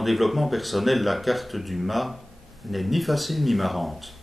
En développement personnel, la carte du mât n'est ni facile ni marrante.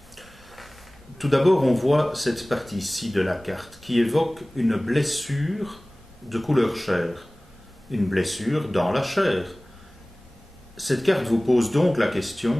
Tout d'abord, on voit cette partie-ci de la carte qui évoque une blessure de couleur chair, une blessure dans la chair. Cette carte vous pose donc la question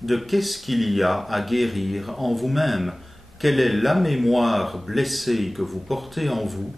de qu'est-ce qu'il y a à guérir en vous-même, quelle est la mémoire blessée que vous portez en vous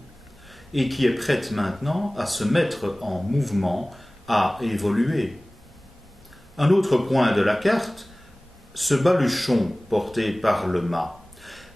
et qui est prête maintenant à se mettre en mouvement, à évoluer? Un autre point de la carte, ce baluchon porté par le mât.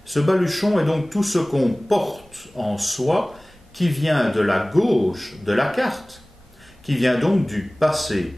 Ce baluchon est donc tout ce qu'on porte en soi qui vient de la gauche de la carte, qui vient donc du passé.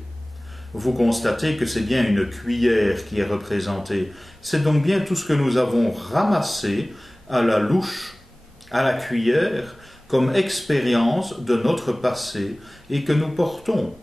Vous constatez que c'est bien une cuillère qui est représentée. C'est donc bien tout ce que nous avons ramassé à la louche, à la cuillère, comme expérience de notre passé et que nous portons.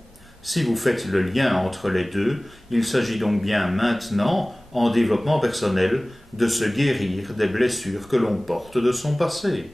Si vous faites le lien entre les deux, il s'agit donc bien maintenant, en développement personnel, de se guérir des blessures que l'on porte de son passé.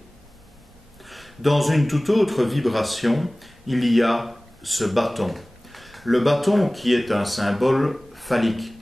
Dans une toute autre vibration, il y a ce bâton. Le bâton qui est un symbole phallique.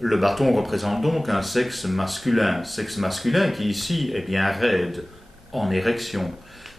Le bâton représente donc un sexe masculin, sexe masculin qui ici est bien raide, en érection.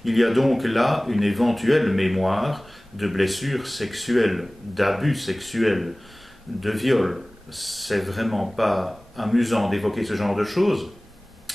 Il y a donc là une éventuelle mémoire de blessures sexuelles, d'abus sexuels, de viols. C'est vraiment pas amusant d'évoquer ce genre de choses,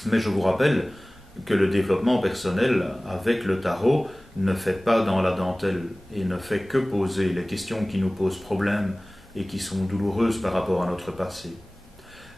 mais je vous rappelle que le développement personnel avec le tarot ne fait pas dans la dentelle et ne fait que poser les questions qui nous posent problème et qui sont douloureuses par rapport à notre passé.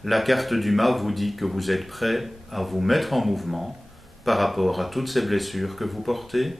La carte du mât vous dit que vous êtes prêt à vous mettre en mouvement par rapport à toutes ces blessures que vous portez,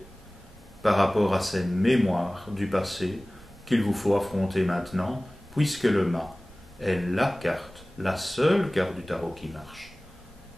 par rapport à ces mémoires du passé qu'il vous faut affronter maintenant, puisque le mât est la carte, la seule carte du tarot qui marche.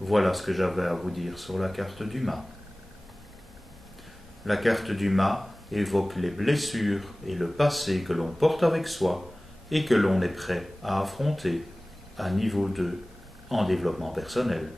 Voilà ce que j'avais à vous dire sur la carte du mât. La carte du mât évoque les blessures et le passé que l'on porte avec soi et que l'on est prêt à affronter à niveau 2 en développement personnel.